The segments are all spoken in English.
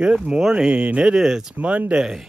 Good morning. It is Monday,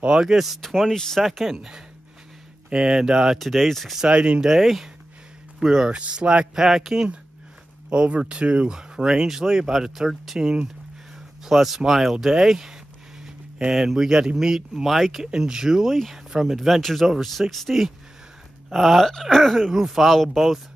August 22nd, and uh, today's exciting day. We are slack packing over to Rangeley, about a 13 plus mile day. And we got to meet Mike and Julie from Adventures Over 60, uh, who follow both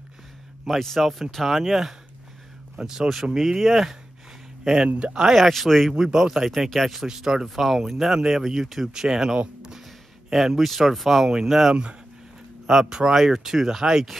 myself and Tanya on social media. And I actually, we both, I think, actually started following them. They have a YouTube channel, and we started following them uh, prior to the hike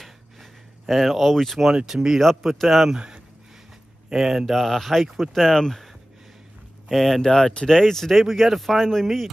and always wanted to meet up with them and uh, hike with them. And uh, today's the day we got to finally meet.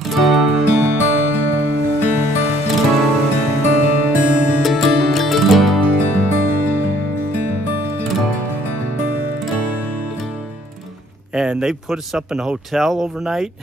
And they put us up in a hotel overnight,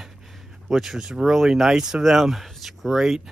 which was really nice of them. It's great.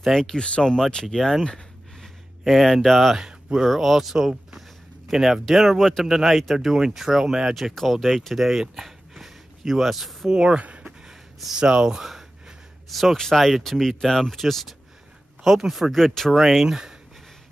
Thank you so much again. And uh, we're also gonna have dinner with them tonight. They're doing trail magic all day today at US 4. So, so excited to meet them. Just hoping for good terrain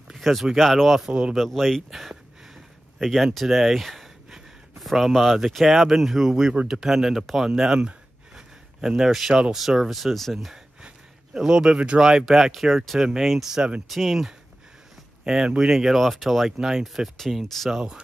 because we got off a little bit late again today from uh, the cabin, who we were dependent upon them and their shuttle services, and a little bit of a drive back here to Maine 17 and we didn't get off till like 9.15 so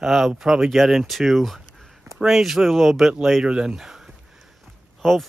uh, we'll probably get into Rangeley a little bit later than hope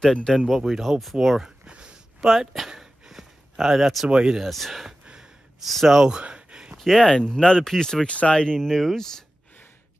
than, than what we'd hope for. But uh, that's the way it is. So yeah another piece of exciting news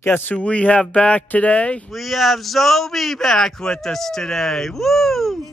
guess who we have back today we have Zobi back with us today woo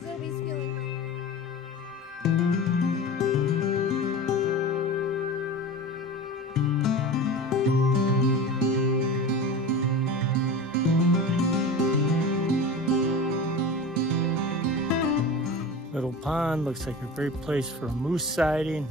Little pond looks like a great place for a moose sighting.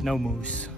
No moose.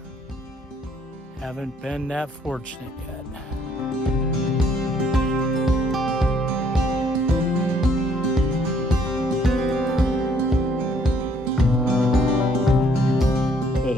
Haven't been that fortunate yet.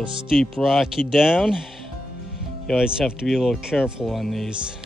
Little steep rocky down. You always have to be a little careful on these.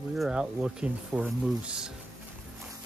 we were out looking for a moose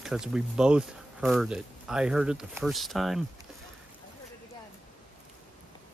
because we both heard it. I heard it the first time. I heard it again.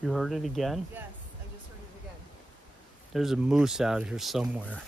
You heard it again? Yes, I just heard it again. There's a moose out here somewhere.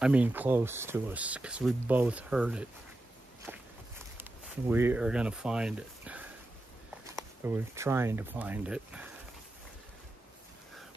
I mean, close to us because we both heard it. We are going to find it. Or we're trying to find it.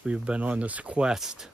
We've been on this quest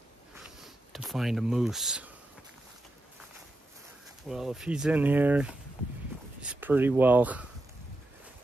to find a moose. Well, if he's in here, he's pretty well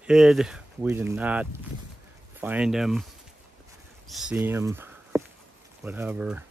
hid. We did not find him, see him, whatever.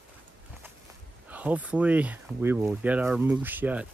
Hopefully, we will get our moose yet.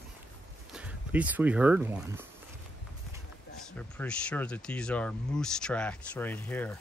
At least we heard one. So we're pretty sure that these are moose tracks right here.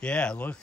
Yeah, look,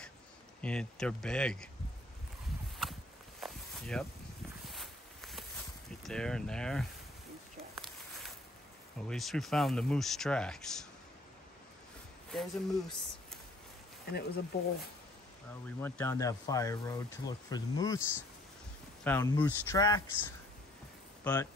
yeah, they're big. Yep. Right there and there. At least we found the moose tracks. There's a moose, and it was a bull. Uh, we went down that fire road to look for the moose. Found moose tracks, but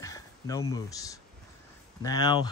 no moose. Now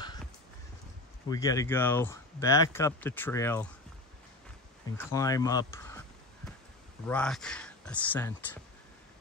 we got to go back up the trail and climb up rock ascent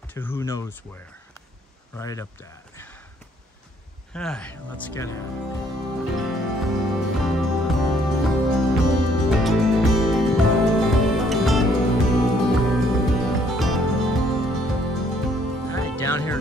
to who knows where. Right up that. All right, let's get it.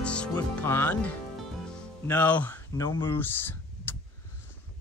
Swift Pond. No, no moose.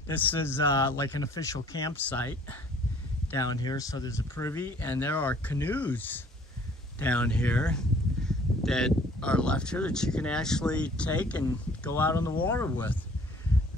This is uh, like an official campsite down here. So there's a privy and there are canoes down here that are left here that you can actually take and go out on the water with.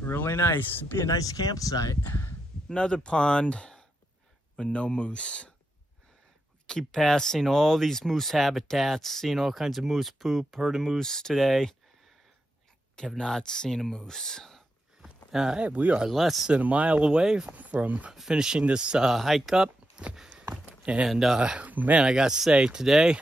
Really nice. Be a nice campsite. Another pond with no moose. Keep passing all these moose habitats, seeing all kinds of moose poop, heard a moose today. Have not seen a moose. Right, we are less than a mile away from finishing this uh, hike up. And uh, man, I gotta say, today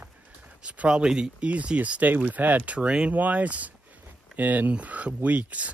it's probably the easiest day we've had terrain wise in weeks.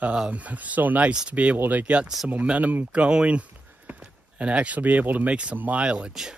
Um, so nice to be able to get some momentum going and actually be able to make some mileage.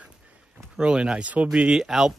Really nice. We'll be out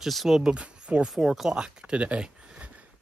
just a little bit before four o'clock today.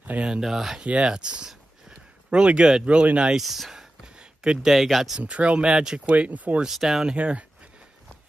And uh, yeah, it's really good, really nice. Good day. Got some trail magic waiting for us down here.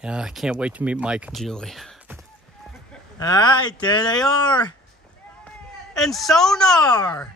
Yeah, I can't wait to meet Mike and Julie. All right, there they are. And Sonar.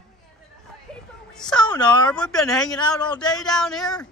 Sonar, we've been hanging out all day down here.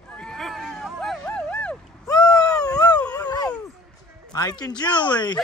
Mike and Julie.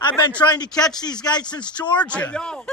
I've been trying to catch these guys since Georgia. I know.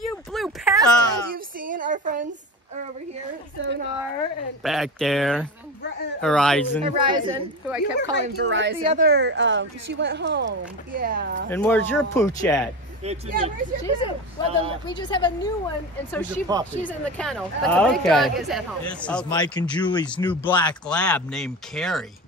You blew past Uh, As you've seen, our friends are over here, Sonar and Back there, uh, Horizon. Horizon, who I You kept calling hiking Verizon. The other, um, she went home. Yeah. And where's your pooch at? yeah, where's your she's in, well, the, we just have a new one, and so Who's she she's in the kennel, but the big dog is at home. This is Mike and Julie's new black lab named Carrie.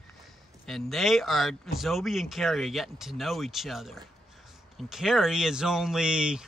And they are, Zoe and Carrie are getting to know each other. And Carrie is only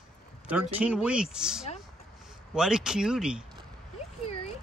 13 weeks. Yeah. What a cutie. Hey, Carrie.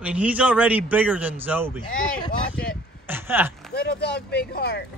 And he's already bigger than Zoe. Hey, watch it. Little dog, big heart.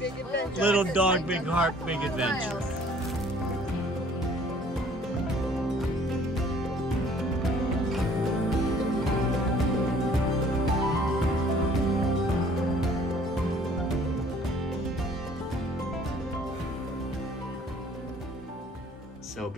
Big adventure. Little dog, big heart, big adventure.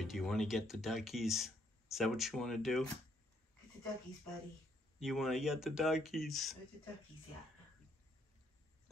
Do you want to get the duckies? Is that what you want to do? Get the duckies, buddy. You want to get the duckies? Get the duckies, yeah.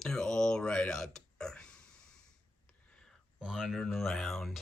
They're all right out there. Wandering around.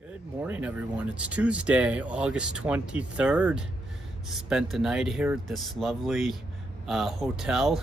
Good morning, everyone. It's Tuesday, August 23rd. Spent the night here at this lovely uh, hotel.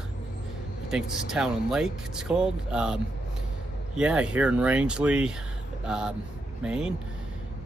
I think it's Town and Lake, it's called. Um, yeah, here in Rangeley, um, Maine.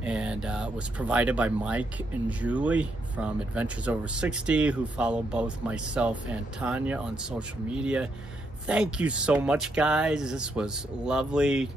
And uh, was provided by Mike and Julie from Adventures Over 60, who follow both myself and Tanya on social media. Thank you so much, guys. This was lovely.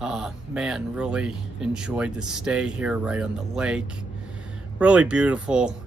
Uh, man, really enjoyed the stay here right on the lake. Really beautiful.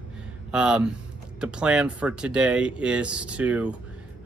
Um, the plan for today is to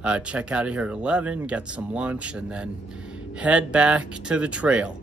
uh, check out of here at 11, get some lunch, and then head back to the trail.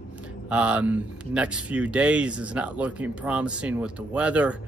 Um, next few days is not looking promising with the weather,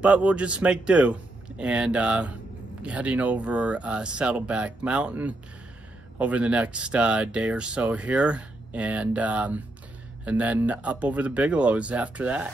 but we'll just make do. And uh, heading over uh, Saddleback Mountain over the next uh, day or so here, and um, and then up over the Bigelows after that.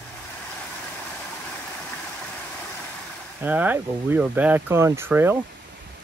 All right, well, we are back on trail,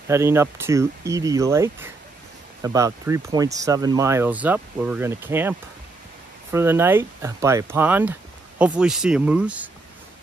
heading up to Edie Lake, about 3.7 miles up, where we're going to camp for the night by a pond. Hopefully, see a moose.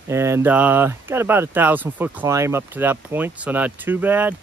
And uh, got about a thousand foot climb up to that point, so not too bad.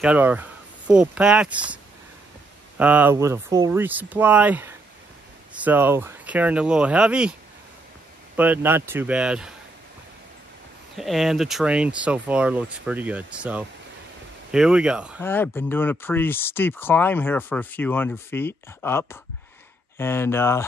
Got our full packs uh, with a full resupply. So carrying a little heavy, but not too bad. And the train so far looks pretty good. So here we go. I've been doing a pretty steep climb here for a few hundred feet up. And uh,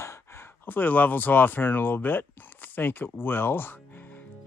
hopefully it levels off here in a little bit. think it will.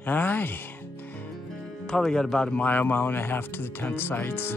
Alrighty. Probably got about a mile, mile and a half to the tent sites.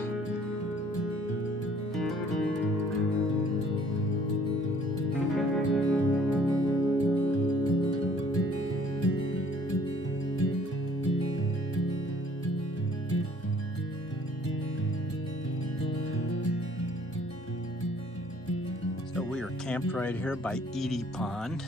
So we are camped right here by Edie Pond.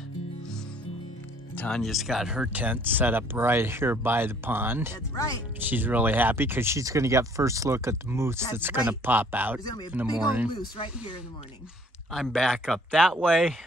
Tanya's got her tent set up right here by the pond. That's right. She's really happy because she's going to get first look at the moose that's, That's going to pop out There's gonna be a in the big morning. old moose right here in the morning. I'm back up that way.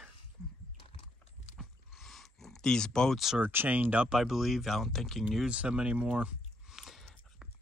These boats are chained up, I believe. I don't think you can use them anymore.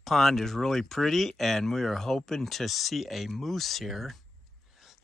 Pond is really pretty, and we are hoping to see a moose here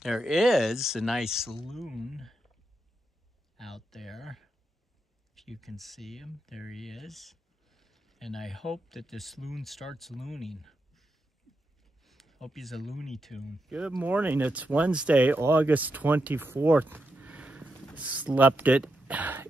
There is a nice loon out there. If you can see him, there he is. And I hope that this loon starts looning. Hope he's a Looney Tune. Good morning. It's Wednesday, August 24th. Slept at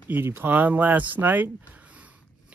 Edie Pond last night.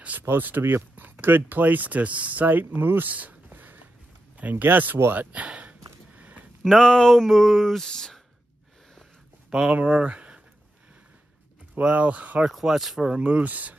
Supposed to be a good place to sight moose. And guess what? No moose. Bummer. Well, our quest for a moose.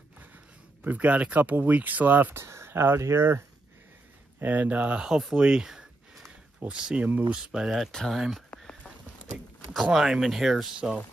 We've got a couple weeks left out here. And uh, hopefully we'll see a moose by that time. Big climb in here, so.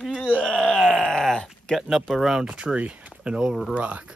Yeah! Getting up around a tree and over a rock.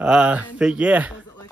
Uh, but yeah. Like.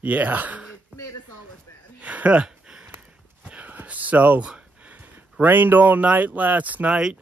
Yeah. It made us all look bad. So, rained all night last night.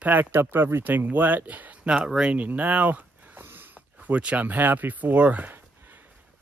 Packed up everything wet. Not raining now, which I'm happy for.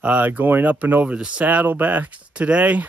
Uh, going up and over the saddlebacks today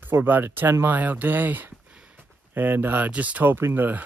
for about a 10 mile day. And uh, just hoping the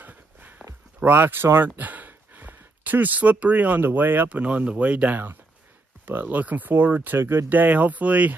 rocks aren't too slippery on the way up and on the way down. But looking forward to a good day, hopefully.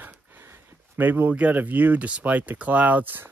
Maybe we'll get a view despite the clouds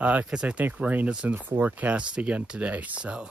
uh, because I think rain is in the forecast again today. So.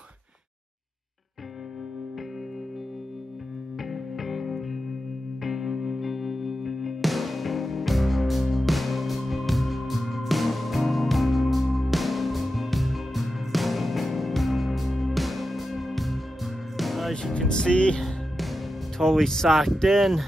As you can see, totally socked in.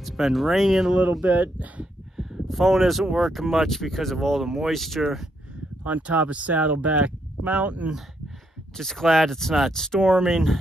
It's been raining a little bit phone isn't working much because of all the moisture on top of Saddleback Mountain. Just glad it's not storming,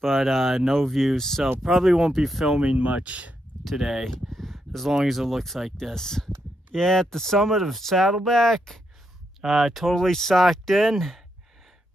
but uh, no views. So probably won't be filming much today as long as it looks like this. Yeah, at the summit of Saddleback, uh, totally socked in,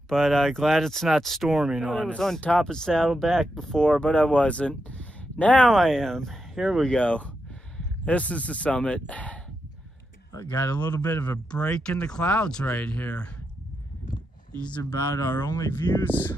but uh, glad it's not storming on I was on top of Saddleback before, but I wasn't. Now I am. Here we go. This is the summit. I got a little bit of a break in the clouds right here. These are about our only views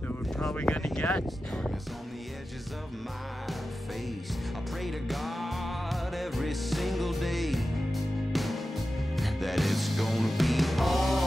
that we're probably gonna get. on the edges of my face. I pray to God every single day that it's gonna be alright.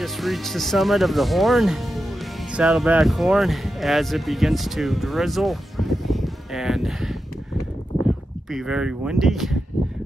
Just reached the summit of the Horn, Saddleback Horn, as it begins to drizzle and be very windy.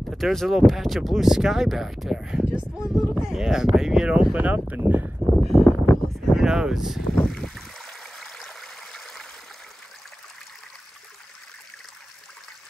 But there's a little patch of blue sky back there. Just one little patch. Yeah, maybe it'll open up and who knows.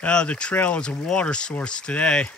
Oh, the trail is a water source today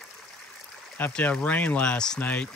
after that rain last night.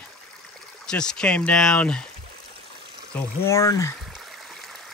Just came down the horn.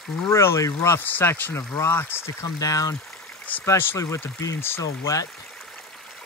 Really rough section of rocks to come down, especially with it being so wet.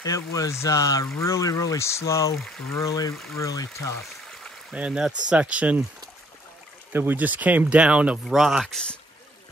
It was uh, really, really slow, really, really tough. Man, that section that we just came down of rocks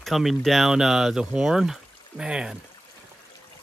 coming down uh, the horn, man,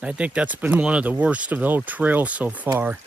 I think that's been one of the worst of the whole trail so far.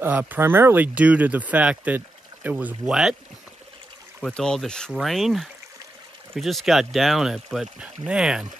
Uh, primarily due to the fact that it was wet with all this rain. We just got down it, but man,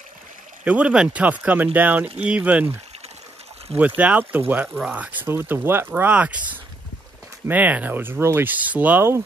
it would have been tough coming down even without the wet rocks. But with the wet rocks, man, it was really slow.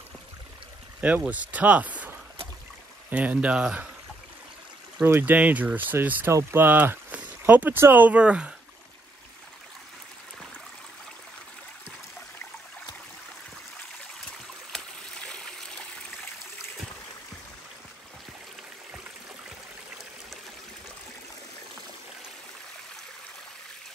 It was tough and uh, really dangerous. I just hope uh, hope it's over.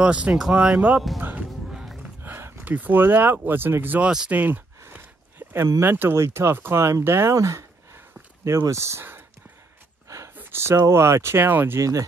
Exhausting climb up. Before that was an exhausting and mentally tough climb down. It was so uh, challenging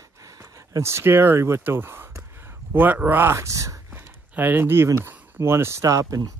and scary with the wet rocks. I didn't even want to stop and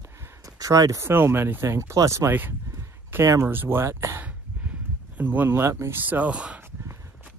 try to film anything. Plus my camera's wet and wouldn't let me. So,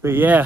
but yeah,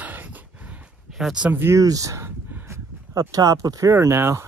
got some views up top up here now,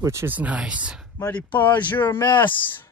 which is nice. Muddy paws, you're a mess.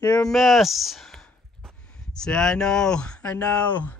You're a mess. Say, I know, I know.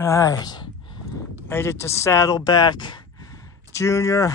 All right, made it to Saddleback Junior.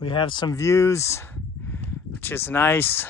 We have some views, which is nice.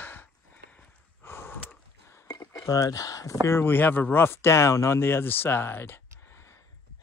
But I fear we have a rough down on the other side.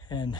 And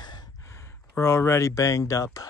we're already banged up.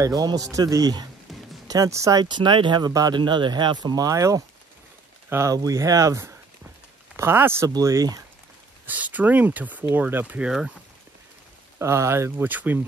Right, almost to the tent site tonight. Have about another half a mile. Uh, we have possibly a stream to ford up here, uh, which we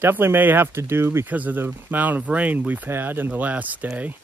definitely may have to do because of the amount of rain we've had in the last day.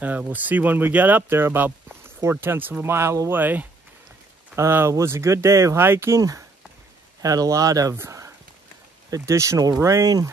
Uh, we'll see when we get up there, about four tenths of a mile away. Uh, was a good day of hiking. Had a lot of additional rain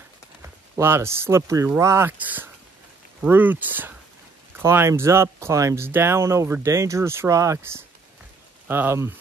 a lot of slippery rocks, roots, climbs up, climbs down over dangerous rocks. Um,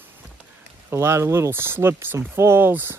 a lot of little slips and falls.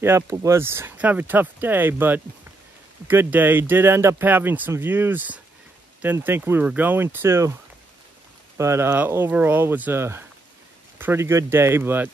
Yep, it was kind of a tough day, but good day. Did end up having some views. Didn't think we were going to, but uh, overall was a pretty good day, but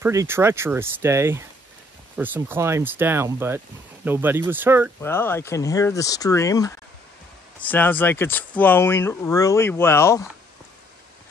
pretty treacherous day for some climbs down, but nobody was hurt. Well, I can hear the stream. Sounds like it's flowing really well.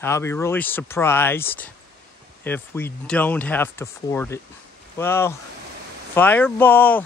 I'll be really surprised if we don't have to ford it. Well, Fireball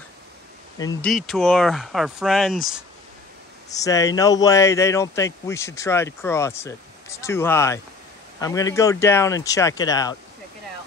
and Detour, our friends, say no way, they don't think we should try to cross it. It's too high. I'm gonna go down and check it out. Check it out.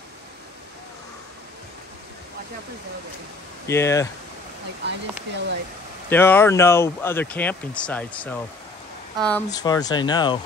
Watch out for zombies. Yeah, Like, I just feel like. there are no other camping sites, so Um, as far as I know.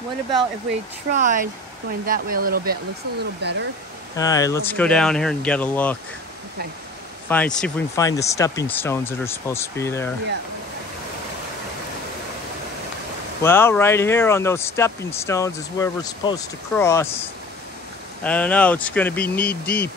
what about if we tried going that way a little bit? It looks a little better. All right, let's go there. down here and get a look. Okay. Find, see if we can find the stepping stones that are supposed to be there. Yeah. Well, right here on those stepping stones is where we're supposed to cross. I don't know, it's going to be knee deep.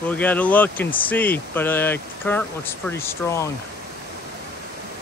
We'll get a look and see, but uh, the current looks pretty strong.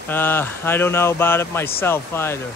Uh, I don't know about it myself either.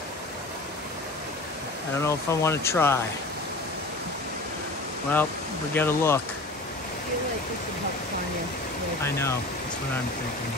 I don't know if I want to try. Well, we get a look. I feel like this would help Tanya. with- I know, that's what I'm thinking.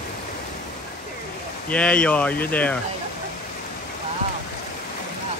Yeah, you are, you're there. Wow. Wow.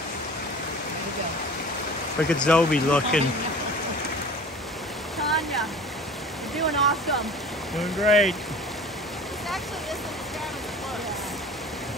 Way to go. Look at Zoe looking. Tanya, you're doing awesome. Doing great. It's actually this is as bad as it looks.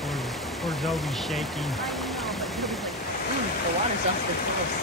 Poor, poor shaking. I know, but it was like, mm, the water's the close.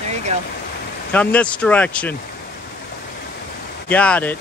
There you go. Come this direction. Got it.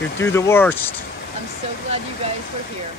You're through the worst. I'm so glad you guys were here.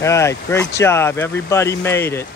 All right, great job. Everybody made it.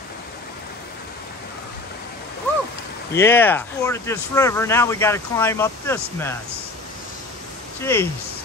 Woo! Yeah. Forded this river, now we got to climb up this mess. Jeez.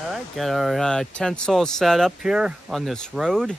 All right, got our uh, tent all set up here on this road.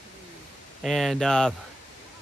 And uh,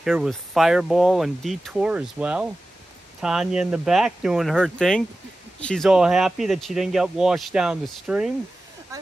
here with Fireball and Detour as well. Tanya in the back doing her thing. She's all happy that she didn't get washed down the stream.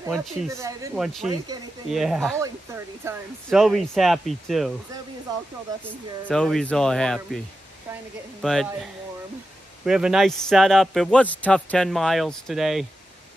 When happy she's- that I didn't when anything yeah. falling 30 times. Zoe's happy too. Zoe is all curled up in here. Zoe's all warm, happy. Trying to get him But- dry and warm. We have a nice setup. It was a tough 10 miles today,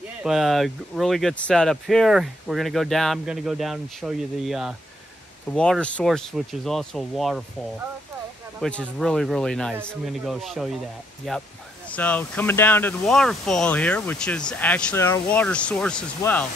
Yes. but g- really good setup here. We're gonna go down. I'm gonna go down and show you the uh, the water source, which is also a waterfall. Oh, right. I forgot about which the is waterfall. really really Yeah, nice. I'm gonna go show you that. Yep. So coming down to the waterfall here, which is actually our water source as well.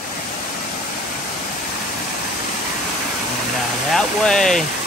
Going down uh, that way.